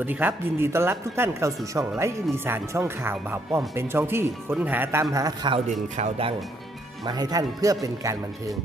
วัสดีครับ ยินดีต้อนรับทุกท่านเข้าสู่ช่องไลฟ์อินดีสานช่องข่าวบ่าวป้อมเป็นช่องที่ค้นหาตามหาข่าวเด่นข่าวดัง มาให้ท่านเพื่อเป็นการบันเทิง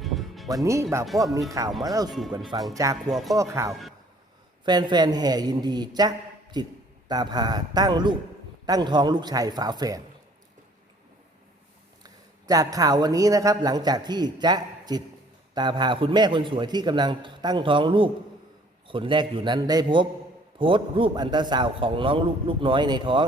วันนี้บ่าวป้อมมีข่าวมาเล่าสู่กันฟังจากหัวข้อข่าว แฟนๆแห่ยินดีจ๊ะจิตตาพาตั้งลูกตั้งท้องลูกชายฝาแฝดจากข่าววันนี้นะครับหลังจากที่จ๊ะจิตตาพาคุณแม่คนสวยที่กำลังตั้งท้องลูกคนแรกอยู่นั้นได้พบ พสต์รูปอันตราซาวของน้องลูกลูกน้อยในท้อง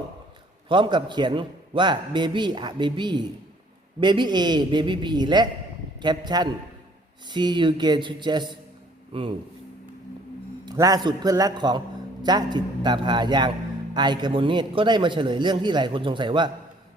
พร้อมกับเขียนว่า baby อะ baby baby A baby B และแคปชั่น see you again to just ล่าสุดเพื่อนรักของจ๊ะจิตตาพายางไอายกมลเนตก็ได้มาเฉลยเรื่องที่หลายคนสงสัยว่า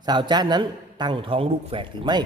สาวจ๊ะนั้นตั้งท้องลูกแฝดหรือไม่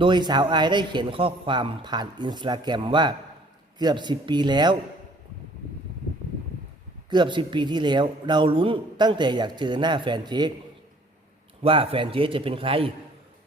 โดยสาวไอได้เขียนข้อความผ่านอินสตาแกรมว่าเกือบ 10 ปีแล้ว เกือบ10ปีที่แล้ว เราลุ้นตั้งแต่อยากเจอหน้าแฟนเจ๊ว่าแฟนเจ๊จะเป็นใคร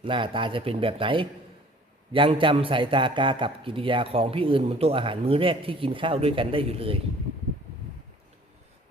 หน้าตาจะเป็นแบบไหน ยังจำสายตากากับกิริยาของพี่อื่นบนโต๊ะอาหารมื้อแรกที่กินข้าวด้วยกันได้อยู่เลย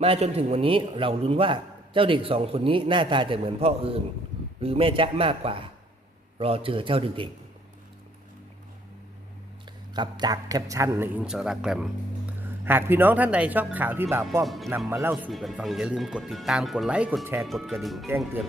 มาจนถึงวันนี้เราลุ้นว่าเจ้าเด็กสองคนนี้หน้าตาจะเหมือนพ่อเอิญหรือแม่จ๊ะมากกว่า รอเจอเจ้าเด็กๆกับจากแคปชั่นในอินสตาแกรม หากพี่น้องท่านใดชอบข่าวที่บ่าวป้อมนำมาเล่าสู่กันฟังอย่าลืมกดติดตามกดไลค์กดแชร์กดกระดิ่งแจ้งเตือน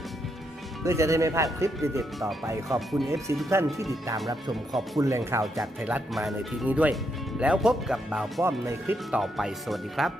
เพื่อจะได้ไม่พลาดคลิปเด็ดๆต่อไปขอบคุณ FC ทุกท่านที่ติดตามรับชมขอบคุณแหล่งข่าวจากไทยรัฐมาในที่นี้ด้วย แล้วพบกับบ่าวป้อมในคลิปต่อไปสวัสดีครับ